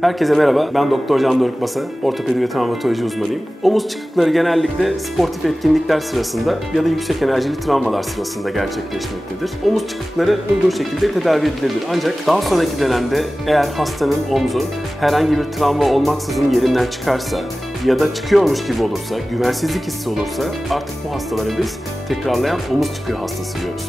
Herkese merhaba, ben Doktor Can Doruk Basa, ortopedi ve travmatoloji uzmanıyım. Omuz çıkıkları genellikle sportif etkinlikler sırasında ya da yüksek enerjili travmalar sırasında gerçekleşmektedir. Omuz çıkıkları uygun şekilde tedavi edilebilir. Ancak daha sonraki dönemde eğer hastanın omzu herhangi bir travma olmaksızın yerinden çıkarsa ya da çıkıyormuş gibi olursa, güvensizlik hissi olursa artık bu hastaları biz tekrarlayan omuz çıkığı hastası diyoruz.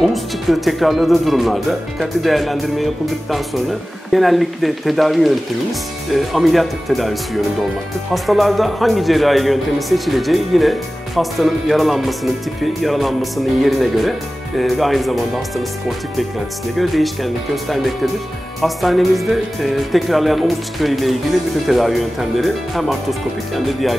Omuz çıkığı tekrarladığı durumlarda dikkatli değerlendirme yapıldıktan sonra genellikle tedavi yöntemimiz e, ameliyat tedavisi yönünde olmaktadır. Hastalarda hangi cerrahi yöntemi seçileceği yine hastanın yaralanmasının tipi, yaralanmasının yerine göre e, ve aynı zamanda hastanın sportif beklentisine göre değişkenlik göstermektedir. Hastanemizde e, tekrarlayan omuz çıkığı ile ilgili bütün tedavi yöntemleri hem artroskopik hem de diğer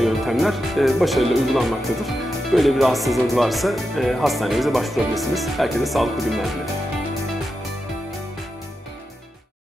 yöntemler e, başarıyla uygulanmaktadır. Böyle bir rahatsızlığınız varsa hastanemize başvurabilirsiniz. Herkese sağlıklı günler dilerim.